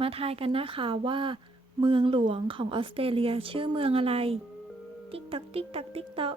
มาทายกันนะคะว่า เมืองหลวงของออสเตรเลียชื่อเมืองอะไร ติ๊กตักติ๊กตักติ๊กตัก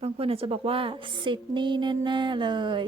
บางคนอาจจะบอกว่าซิดนีย์แน่ๆเลย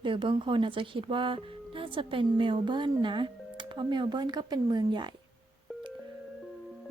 หรือบางคนอาจจะคิดว่าน่าจะเป็นเมลเบิร์นนะ เพราะเมลเบิร์นก็เป็นเมืองใหญ่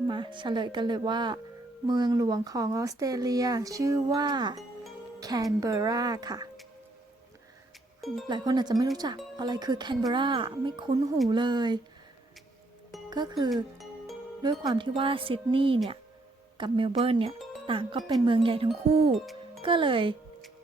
มาเฉลยกันเลยว่า เมืองหลวงของออสเตรเลียชื่อว่าแคนเบราค่ะ หลายคนอาจจะไม่รู้จักอะไรคือแคนเบราไม่คุ้นหูเลย ก็คือด้วยความที่ว่าซิดนีย์เนี่ยกับเมลเบิร์นเนี่ยต่างก็เป็นเมืองใหญ่ทั้งคู่ ก็เลย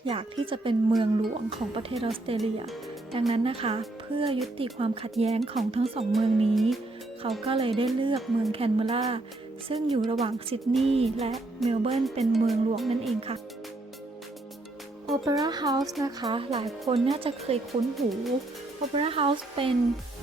อยากที่จะเป็นเมืองหลวงของประเทศออสเตรเลีย ดังนั้นนะคะ เพื่อยุติความขัดแย้งของทั้งสองเมืองนี้ เขาก็เลยได้เลือกเมืองแคนเบราซึ่งอยู่ระหว่างซิดนีย์และเมลเบิร์นเป็นเมืองหลวงนั่นเองค่ะ Opera House นะคะ หลายคนน่าจะเคยคุ้นหู Opera House เป็น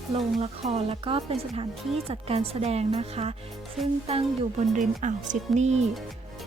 โรงละครแล้วก็เป็นสถานที่จัดการแสดงนะคะ ซึ่งตั้งอยู่บนริมอ่าวซิดนีย์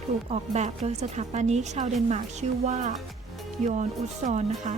ถูกออกแบบโดยสถาปนิกชาวเดนมาร์กชื่อว่ายอนอุซอนนะคะ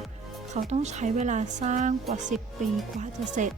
เขาต้องใช้เวลาสร้างกว่า 10 ปีกว่าจะเสร็จ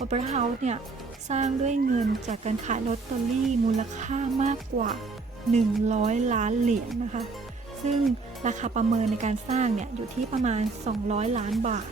Opera House เนี่ย สร้างด้วยเงินจากการขายลอตเตอรี่มูลค่ามากกว่า 100 ล้านเหรียญนะคะ ซึ่งราคาประเมินในการสร้างเนี่ยอยู่ที่ประมาณ 200 ล้านบาท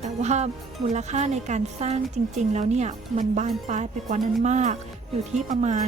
แต่ว่ามูลค่าในการสร้างจริง ๆ แล้วเนี่ยมันบานปลายไปกว่านั้นมาก อยู่ที่ประมาณ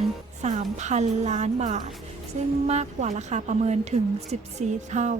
3,000 ล้านบาท ซึ่งมากกว่าราคาประเมินถึง 14 เท่า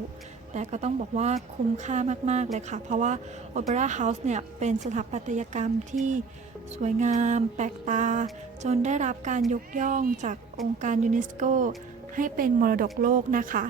แต่ก็ต้องบอกว่าคุ้มค่ามาก ๆ เลยค่ะ เพราะว่า Opera House เนี่ยเป็นสถาปัตยกรรมที่สวยงาม แปลกตา จนได้รับการยกย่องจากองค์การยูเนสโก ให้เป็นมรดกโลกนะคะ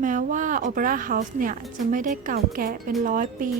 แม้ว่า Opera House เนี่ย จะไม่ได้เก่าแก่เป็นร้อยปี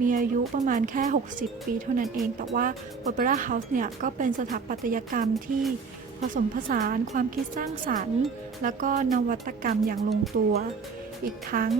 มีอายุประมาณแค่ 60 ปีเท่านั้นเอง แต่ว่า Opera House เนี่ย ก็เป็นสถาปัตยกรรมที่ผสมผสานความคิดสร้างสรรค์ แล้วก็นวัตกรรมอย่างลงตัว อีกทั้ง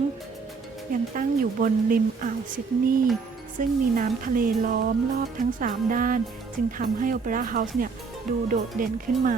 ยังตั้งอยู่บนริมอ่าวซิดนีย์ซึ่งมีน้ำทะเลล้อมรอบทั้ง 3 ด้าน จึงทำให้ Opera House เนี่ย ดูโดดเด่นขึ้นมา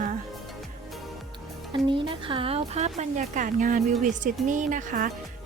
อันนี้นะคะเอาภาพบรรยากาศงานวิวิ t ซิดนีย์นะคะ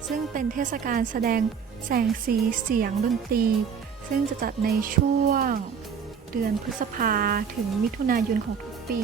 ซึ่งเป็นเทศกาลแสดงแสงสีเสียงดนตรี ซึ่งจะจัดในช่วงเดือนพฤษภาถึงมิถุนายนของทุกปี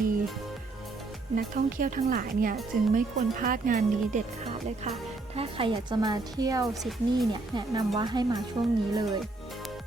นักท่องเที่ยวทั้งหลายเนี่ย จึงไม่ควรพลาดงานนี้เด็ดขาดเลยค่ะ ถ้าใครอยากจะมาเที่ยวซิดนีย์เนี่ย แนะนำว่าให้มาช่วงนี้เลย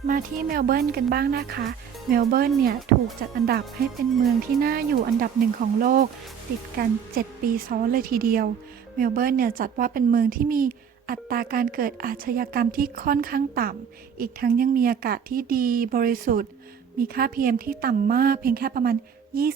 มาที่เมลเบิร์นกันบ้างนะคะ เมลเบิร์นเนี่ยถูกจัดอันดับให้เป็นเมืองที่น่าอยู่อันดับหนึ่งของโลก ติดกัน 7 ปีซ้อนเลยทีเดียว เมลเบิร์นเนี่ยจัดว่าเป็นเมืองที่มีอัตราการเกิดอาชญากรรมที่ค่อนข้างต่ำ อีกทั้งยังมีอากาศที่ดีบริสุทธิ์ มีค่า PM ที่ต่ำมากเพียงแค่ประมาณ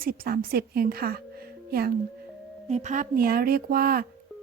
20-30 เองค่ะ อย่างในภาพนี้เรียกว่า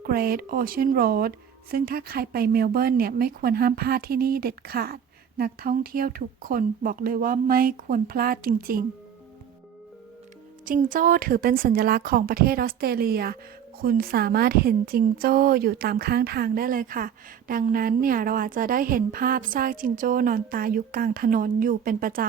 Great Ocean Road ซึ่งถ้าใครไปเมลเบิร์นเนี่ยไม่ควรห้ามพลาดที่นี่เด็ดขาด นักท่องเที่ยวทุกคนบอกเลยว่าไม่ควรพลาดจริง ๆ จิงโจ้ถือเป็นสัญลักษณ์ของประเทศออสเตรเลีย คุณสามารถเห็นจิงโจ้อยู่ตามข้างทางได้เลยค่ะ ดังนั้นเนี่ยเราอาจจะได้เห็นภาพซากจิงโจ้นอนตายอยู่กลางถนนอยู่เป็นประจ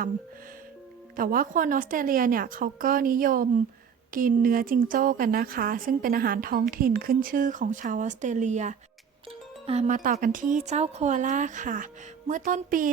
ำ แต่ว่าคนออสเตรเลียเนี่ยเขาก็นิยมกินเนื้อจิงโจ้กันนะคะ ซึ่งเป็นอาหารท้องถิ่นขึ้นชื่อของชาวออสเตรเลีย มาต่อกันที่เจ้าโคอาล่าค่ะ เมื่อต้นปี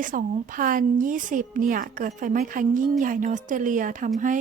2020 เนี่ย เกิดไฟไหม้ครั้งยิ่งใหญ่ในออสเตรเลียทำให้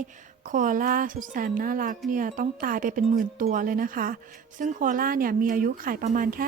โคอาล่าสุดแสนน่ารักเนี่ย ต้องตายไปเป็นหมื่นตัวเลยนะคะ ซึ่งโคอาล่าเนี่ย มีอายุไขประมาณแค่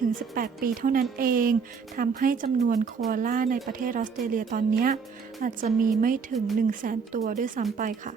13-18 ปีเท่านั้นเองทำให้จำนวนโคอาล่าในประเทศออสเตรเลียตอนนี้อาจจะมีไม่ถึง 100,000 ตัวด้วยซ้ำไปค่ะ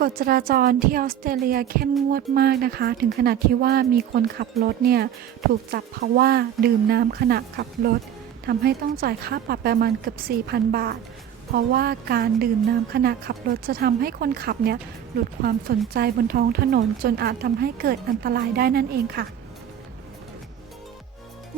กฎจราจรที่ออสเตรเลียเข้มงวดมากนะคะ ถึงขนาดที่ว่ามีคนขับรถเนี่ย ถูกจับเพราะว่าดื่มน้ำขณะขับรถทำให้ต้องจ่ายค่าปรับประมาณเกือบ 4,000 บาท เพราะว่าการดื่มน้ำขณะขับรถจะทำให้คนขับเนี่ย หลุดความสนใจบนท้องถนนจนอาจทำให้เกิดอันตรายได้นั่นเองค่ะ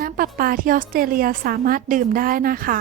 น้ำประปาที่ออสเตรเลียสามารถดื่มได้นะคะ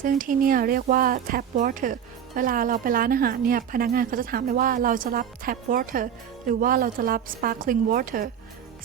ซึ่งที่นี่เรียกว่า tap water เวลาเราไปร้านอาหารเนี่ย พนักงานเขาจะถามเลยว่าเราจะรับ tap water หรือว่าเราจะรับ sparkling water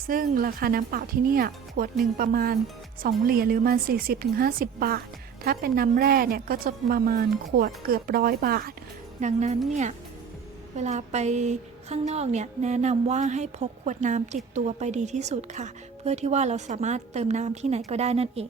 ซึ่งราคาน้ำเปล่าที่นี่ขวดหนึ่งประมาณ 2 เหรียญหรือประมาณ 40-50 บาท ถ้าเป็นน้ำแร่เนี่ย ก็จะประมาณขวดเกือบร้อยบาท ดังนั้นเนี่ย เวลาไปข้างนอกเนี่ย แนะนำว่าให้พกขวดน้ำติดตัวไปดีที่สุดค่ะ เพื่อที่ว่าเราสามารถเติมน้ำที่ไหนก็ได้นั่นเอง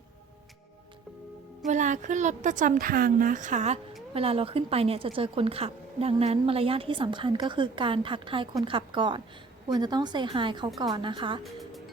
เวลาขึ้นรถประจำทางนะคะ เวลาเราขึ้นไปเนี่ยจะเจอคนขับ ดังนั้นมารยาทที่สำคัญก็คือการทักทายคนขับก่อน ควรจะต้องเซฮายเขาก่อนนะคะ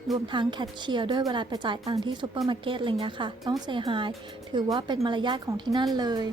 รวมทั้งแคชเชียร์ด้วยเวลาไปจ่ายตังค์ที่ซูเปอร์มาร์เก็ตอะไรเงี้ยค่ะ ต้องเซฮายถือว่าเป็นมารยาทของที่นั่นเลย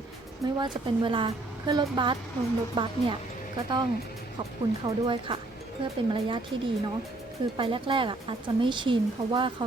ไม่ว่าจะเป็นเวลาขึ้นรถบัสลงรถบัสเนี่ยก็ต้องขอบคุณเขาด้วยค่ะ เพื่อเป็นมารยาทที่ดีเนาะคือไปแรกๆอะอาจจะไม่ชินเพราะว่าเขา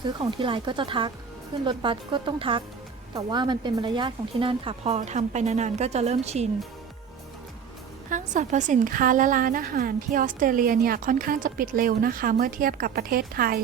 ซื้อของที่ไรก็จะทัก ขึ้นรถบัสก็ต้องทัก แต่ว่ามันเป็นมารยาทของที่นั่นค่ะ พอทำไปนานๆก็จะเริ่มชิน ห้างสรรพสินค้าและร้านอาหารที่ออสเตรเลียเนี่ยค่อนข้างจะปิดเร็วนะคะ เมื่อเทียบกับประเทศไทย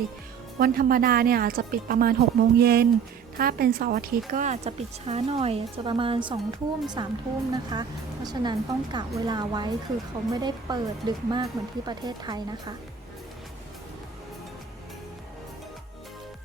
วันธรรมดาเนี่ยอาจจะปิดประมาณ6โมงเย็น ถ้าเป็นเสาร์อาทิตย์ก็อาจจะปิดช้าหน่อยจจะประมาณ2ทุ่ม3ทุ่มนะคะ เพราะฉะนั้นต้องกะเวลาไว้คือเขาไม่ได้เปิดดึกมากเหมือนที่ประเทศไทยนะคะ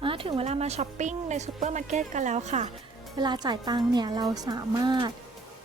มาถึงเวลามาช้อปปิ้งในซูเปอร์มาร์เก็ตกันแล้วค่ะ เวลาจ่ายตังค์เนี่ยเราสามารถ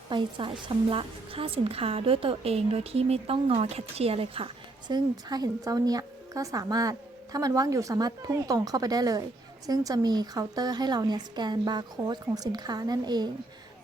ไปจ่ายชำระค่าสินค้าด้วยตัวเอง โดยที่ไม่ต้องงอแคชเชียร์เลยค่ะ ซึ่งถ้าเห็นเจ้าเนี้ยก็สามารถถ้ามันว่างอยู่สามารถพุ่งตรงเข้าไปได้เลย ซึ่งจะมีเคาน์เตอร์ให้เราเนี่ยสแกนบาร์โค้ดของสินค้านั่นเอง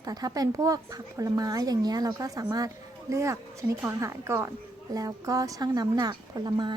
แต่ถ้าเป็นพวกผักผลไม้อย่างเงี้ยเราก็สามารถเลือกชนิดของอาหารก่อน แล้วก็ชั่งน้ำหนักผลไม้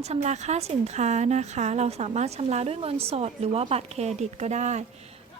การชำระค่าสินค้านะคะ เราสามารถชำระด้วยเงินสด หรือว่าบัตรเครดิตก็ได้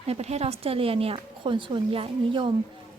ในประเทศออสเตรเลียเนี่ยคนส่วนใหญ่นิยม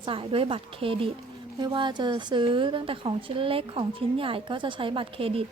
จ่ายด้วยบัตรเครดิต ไม่ว่าจะซื้อตั้งแต่ของชิ้นเล็กของชิ้นใหญ่ก็จะใช้บัตรเครดิต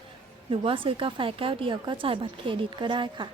หรือว่าซื้อกาแฟแก้วเดียวก็จ่ายบัตรเครดิตก็ได้ค่ะ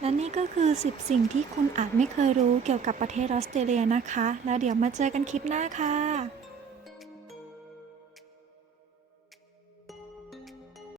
และนี่ก็คือ 10 สิ่งที่คุณอาจไม่เคยรู้เกี่ยวกับประเทศออสเตรเลียนะคะ แล้วเดี๋ยวมาเจอกันคลิปหน้าค่ะ